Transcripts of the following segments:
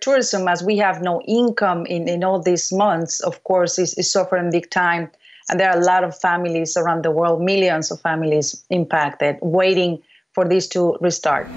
tourism, as we have no income in, in all these months, of course, is, is suffering big time. And there are a lot of families around the world, millions of families impacted, waiting for this to restart.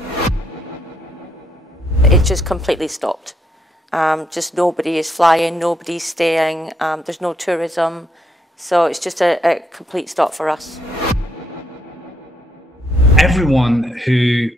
It just completely stopped. Um, just nobody is flying, nobody's staying, um, there's no tourism. So it's just a, a complete stop for us. Everyone who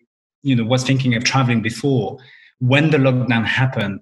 you know was thinking of traveling before, when the lockdown happened,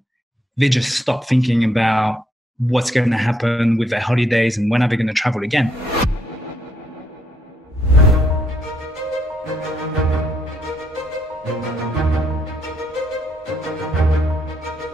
they just stopped thinking about what's going to happen with their holidays and when are they going to travel again.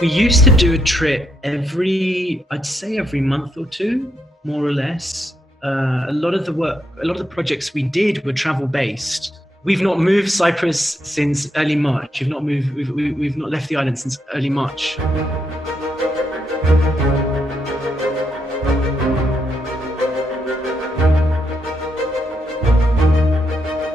We used to do a trip every, I'd say every month or two, more or less. Uh, a lot of the work, a lot of the projects we did were travel based. We've not moved Cyprus since early March. We've not moved. We've, we've not left the island since early March.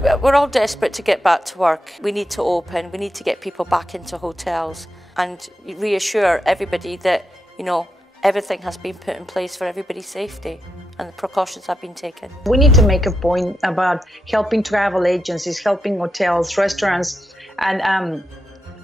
We're all desperate to get back to work. We need to open, we need to get people back into hotels and reassure everybody that, you know, everything has been put in place for everybody's safety and the precautions have been taken. We need to make a point about helping travel agencies, helping hotels, restaurants, and um,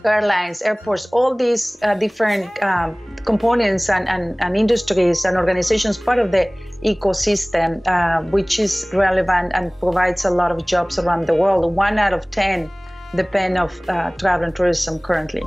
airlines, airports, all these uh, different um, components and, and, and industries and organizations part of the ecosystem, uh, which is relevant and provides a lot of jobs around the world. One out of 10 depend of uh, travel and tourism currently.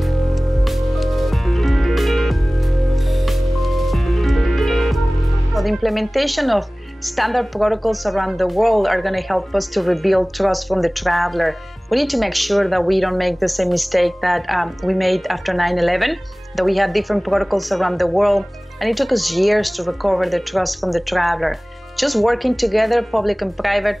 So the implementation of standard protocols around the world are going to help us to rebuild trust from the traveler. We need to make sure that we don't make the same mistake that um, we made after 9 11, that we had different protocols around the world and it took us years to recover the trust from the traveler. Just working together, public and private,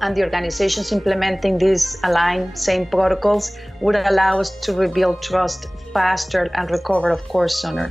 and the organizations implementing these aligned same protocols would allow us to rebuild trust faster and recover, of course, sooner.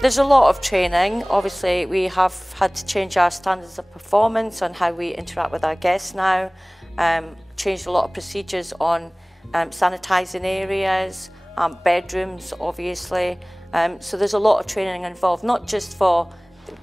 There's a lot of training. Obviously, we have had to change our standards of performance on how we interact with our guests now. Um, changed a lot of procedures on um, sanitising areas, um, bedrooms, obviously. Um, so there's a lot of training involved, not just for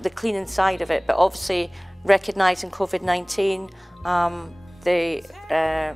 the cleaning side of it, but obviously recognising COVID-19, um, the, uh,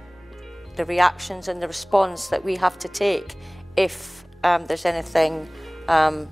the reactions and the response that we have to take if um, there's anything um,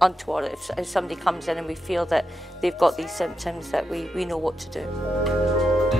untoward if, if somebody comes in and we feel that they've got these symptoms that we, we know what to do.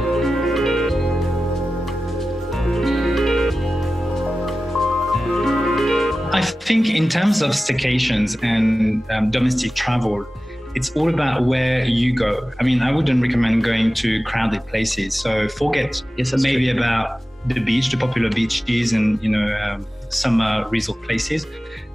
I think in terms of staycations and um, domestic travel, it's all about where you go. I mean, I wouldn't recommend going to crowded places. So forget yes, maybe true. about the beach, the popular beaches, and you know um, summer resort places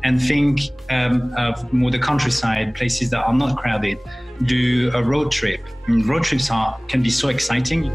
and think um, of more the countryside, places that are not crowded. Do a road trip. I mean, road trips are can be so exciting.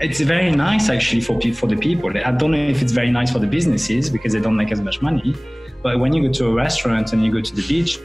It's very nice actually for for the people. I don't know if it's very nice for the businesses because they don't make as much money. But when you go to a restaurant and you go to the beach,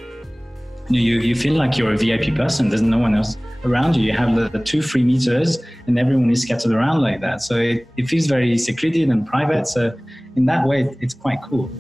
you, you feel like you're a VIP person. There's no one else around you. You have the, the two, three meters, and everyone is scattered around like that. So it, it feels very secluded and private. So in that way, it's quite cool.